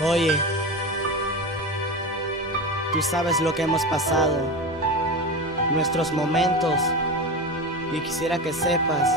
Oye, tú sabes lo que hemos pasado, nuestros momentos, y quisiera que sepas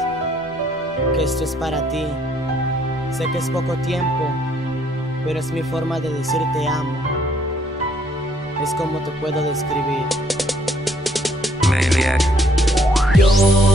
que esto es para ti. Sé que es poco tiempo, pero es mi forma de decir te amo. Es como te puedo describir. Maniac. Yo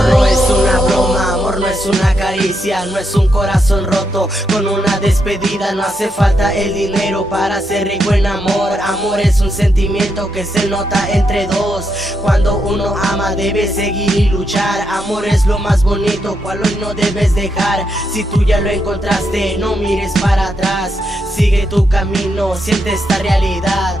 una caricia, no es un corazón roto con una despedida, no hace falta el dinero para ser rico en amor. Amor es un sentimiento que se nota entre dos. Cuando uno ama debe seguir y luchar. Amor es lo más bonito, cual hoy no debes dejar. Si tú ya lo encontraste, no mires para atrás. Sigue tu camino, siente esta realidad.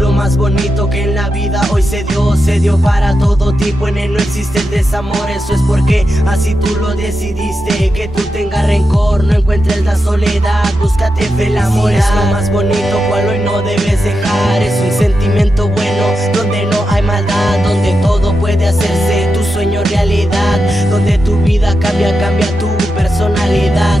Más bonito que en la vida. Hoy se dio, se dio para todo tipo, en él no existe el desamor, eso es porque así tú lo decidiste, que tú tengas rencor, no encuentres la soledad, búscate amor es lo más bonito, cual hoy no debes dejar, es un sentimiento bueno, donde no hay maldad, donde todo puede hacerse tu sueño realidad, donde tu vida cambia, cambia tu personalidad.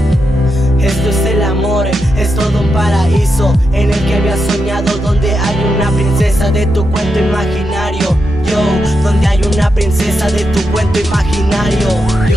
Esto es el amor, es todo un paraíso en el que había soñado donde hay una princesa de tu cuento imaginario. Yo, donde hay una princesa de tu cuento imaginario.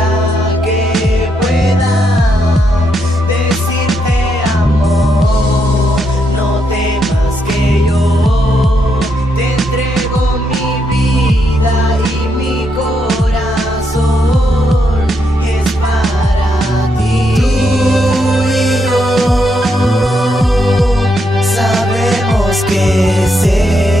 esquecer.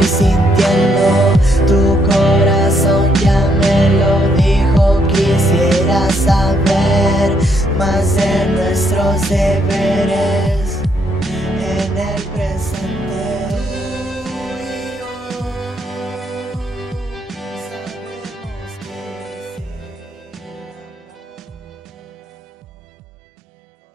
Estoy sintiendo. Tu corazón ya me lo dijo quisiera saber más de nuestros deberes